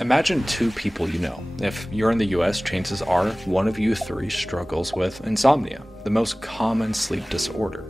Imagine two people you know. If you're in the US, chances are one of you three struggles with insomnia, the most common sleep disorder.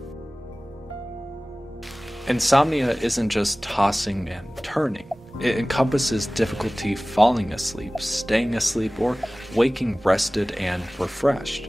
Insomnia isn't just tossing and turning. It encompasses difficulty falling asleep, staying asleep, or waking rested and refreshed.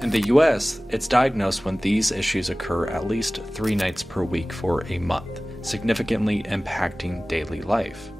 In the US, it's diagnosed when these issues occur at least three nights per week for a month, significantly impacting daily life.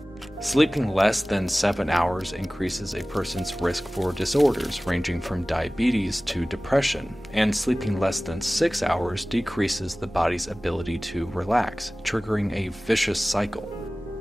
Sleeping less than 7 hours increases a person's risk for disorders ranging from diabetes to depression, and sleeping less than 6 hours decreases the body's ability to relax, triggering a vicious cycle.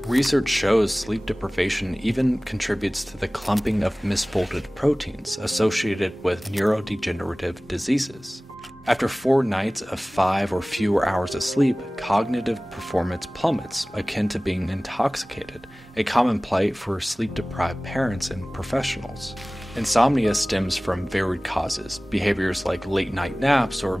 Research shows sleep deprivation even contributes to the clumping of misfolded proteins associated with neurodegenerative diseases. After four nights of five or fewer hours of sleep, cognitive performance plummets, akin to being intoxicated, a common plight for sleep deprived parents and professionals. Insomnia stems from varied causes, behaviors like late night naps or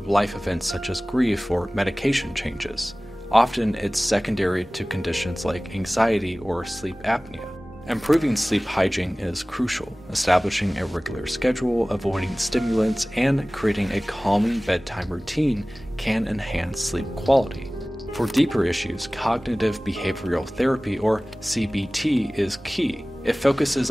life events such as grief or medication changes. Often it's secondary to conditions like anxiety or sleep apnea. Improving sleep hygiene is crucial. Establishing a regular schedule, avoiding stimulants, and creating a calming bedtime routine can enhance sleep quality. For deeper issues, cognitive behavioral therapy, or CBT, is key. It focuses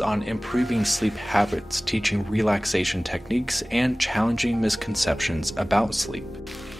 on improving sleep habits, teaching relaxation techniques, and challenging misconceptions about sleep.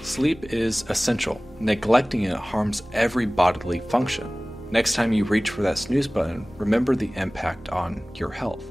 Sleep is essential. Neglecting it harms every bodily function. Next time you reach for that snooze button, remember the impact on your health.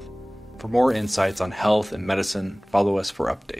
For more insights on health and medicine, follow us for updates.